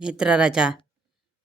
ನೇತ್ರ ರಾಜ,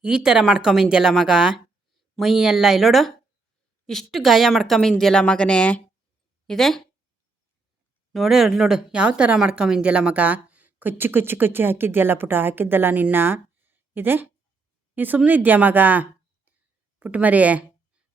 ಈ ಥರ ಮಾಡ್ಕೊಂಬಿಂದ್ಯಲ್ಲ ಮಗ? ಮೈಯೆಲ್ಲ ಇಲ್ಲೋಡು ಇಷ್ಟು ಗಾಯ ಮಾಡ್ಕೊಂಬಿಂದ್ಯಲ್ಲ ಮಗನೇ. ಇದೆ? ನೋಡು ನೋಡು, ಯಾವ ಥರ ಮಾಡ್ಕೊಂಬಿಂದ್ಯಲ್ಲ ಮಗ? ಕೊಚ್ಚಿ ಕೊಚ್ಚಿ ಕೊಚ್ಚಿ ಹಾಕಿದ್ಯಲ್ಲ ಪುಟ, ಹಾಕಿದ್ದಲ್ಲ ನಿನ್ನ. ಇದೆ? ನೀನು ಸುಮ್ಮನೆ ಇದೆಯಾ ಮಗ? ಪುಟ್ಟ ಮರಿ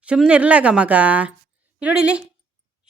ಸುಮ್ಮನೆ ಇರಲಾಗ ಮಗ? ಇಲ್ಲೋಡಿಲಿ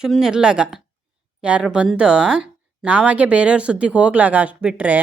ಸುಮ್ಮನೆ ಇರಲಾಗ. ಯಾರು ಬಂದು ನಾವಾಗೆ ಬೇರೆಯವ್ರ ಸುದ್ದಿಗೆ ಹೋಗ್ಲಾಗ ಅಷ್ಟು ಬಿಟ್ಟರೆ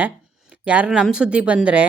ಯಾರು ನಮ್ಮ ಸುದ್ದಿಗೆ ಬಂದರೆ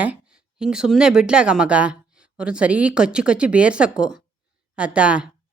ಹಿಂಗೆ ಸುಮ್ಮನೆ ಬಿಡ್ಲಾಗ ಮಗ. ಅವ್ರನ್ನ ಸರಿ ಕಚ್ಚಿ ಕಚ್ಚಿ ಬೇರ್ಸಕ್ಕು. ಆತಾ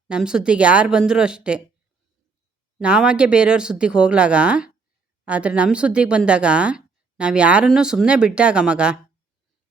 ನಮ್ಮ ಸುದ್ದಿಗೆ ಯಾರು ಬಂದರೂ ಅಷ್ಟೇ. ನಾವಾಗೆ ಬೇರೆಯವ್ರ ಸುದ್ದಿಗೆ ಹೋಗ್ಲಾಗ, ಆದರೆ ನಮ್ಮ ಸುದ್ದಿಗೆ ಬಂದಾಗ ನಾವು ಯಾರನ್ನೂ ಸುಮ್ಮನೆ ಬಿಟ್ಟಾಗ ಮಗ.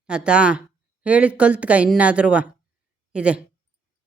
ಆತಾ, ಹೇಳಿದ ಕಲ್ತ್ಕ ಇನ್ನಾದ್ರೂ ಇದೆ,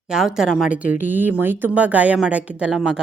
ಯಾವ ಥರ ಮಾಡಿದ್ದು ಇಡೀ ಮೈ ತುಂಬ ಗಾಯ ಮಾಡಾಕಿದ್ದಲ್ಲ ಮಗ.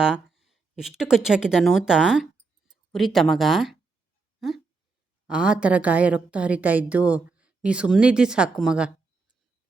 ಎಷ್ಟು ಕಚ್ಚಾಕಿದ್ದ ನೋತ ಉರಿತ ಮಗ. ಆ ಥರ ಗಾಯ ರಕ್ತ ಹರಿತಾ ಇದ್ದು ನೀ ಸುಮ್ಮನೆ ಇದ್ದಿದ್ದು ಸಾಕು ಮಗ.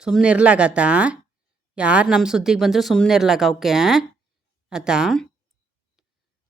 ಸುಮ್ಮನೆ ಇರ್ಲಾಗತ್ತ ಯಾರು ನಮ್ಮ ಸುದ್ದಿಗೆ ಬಂದರೂ ಸುಮ್ಮನೆ ಇರ್ಲಾಗ ಅವಕ್ಕೆ ಆತ?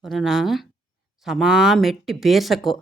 ಅವ್ರನ್ನ ಸಮ ಮೆಟ್ಟಿ ಬೇರ್ಸಕ್ಕು.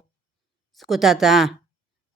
ಗೊತ್ತಾತ?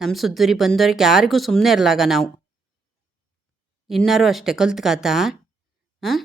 ನಮ್ಮ ಸುದ್ದೂರಿ ಬಂದವ್ರಿಗೆ ಯಾರಿಗೂ ಸುಮ್ಮನೆ ಇರ್ಲಾಗ ನಾವು. ಇನ್ನಾರು ಅಷ್ಟೇ ಕಲ್ತ್ಕಾತ ಹಾಂ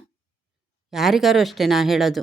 ಯಾರಿಗಾರು ಅಷ್ಟೇ ನಾ ಹೇಳೋದು.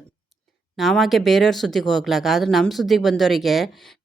ನಾವಾಗೆ ಬೇರೆಯವ್ರ ಸುದ್ದಿಗೆ ಹೋಗ್ಲಾಗ, ಆದ್ರೆ ನಮ್ಮ ಸುದ್ದಿಗೆ ಬಂದವರಿಗೆ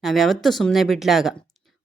ನಾವು ಯಾವತ್ತೂ ಸುಮ್ಮನೆ ಬಿಡ್ಲಾಗ.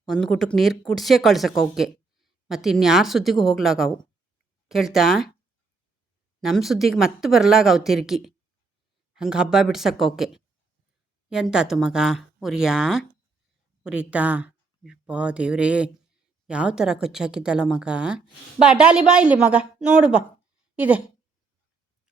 ಒಂದು ಗುಟಕ್ಕೆ ನೀರು ಕುಡಿಸೇ ಕಳ್ಸಕ್ಕೆ ಅವಕ್ಕೆ ಮತ್ತು ಇನ್ಯಾರ ಸುದ್ದಿಗೂ ಹೋಗ್ಲಾಗ ಅವು ಕೇಳ್ತಾ? ನಮ್ಮ ಸುದ್ದಿಗೆ ಮತ್ತೆ ಬರಲಾಗ ಅವು ತಿರುಗಿ. ಹಂಗೆ ಹಬ್ಬ ಬಿಡ್ಸಕ್ಕೆ ಅವಕ್ಕೆ ಎಂತಾತು ಮಗ? ಉರಿಯಾ? ಉರಿತಾ? ಬಾ ದೇವ್ರೇ, ಯಾವ ಥರ ಕೊಚ್ಚಾಕಿದ್ದಲ್ಲ ಮಗ? ಬಾ, ಡಾಲಿ ಬಾ ಇಲ್ಲಿ ಮಗ. ನೋಡು ಬಾ. ಇದೆ.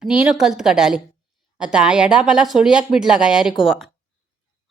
ನೀನು ಕಲ್ತ್ಕ ಡಾಲಿ. ಆತ ಎಡ ಸುಳಿಯಾಕೆ ಬಿಡ್ಲಾಗ ಯಾರಿಗೂ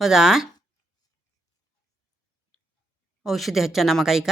ಹೌದಾ? ಔಷಧಿ ಹಚ್ಚನ ಮಗ ಈಗ?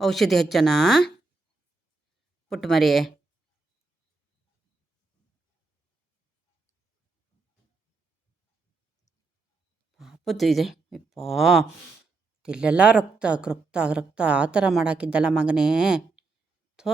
ಔಷಧಿ ಹಚ್ಚನ? ಪುಟ್ಟ ಮರಿ. ಪಾಪದ್ದು ಇದೆ. ಅಪ್ಪಾ ಇಲ್ಲೆಲ್ಲ ರಕ್ತ ರಕ್ತ ರಕ್ತ ಆ ಥರ ಮಾಡಾಕಿದ್ದಲ್ಲ ಮಗನೇ. ಥೋ.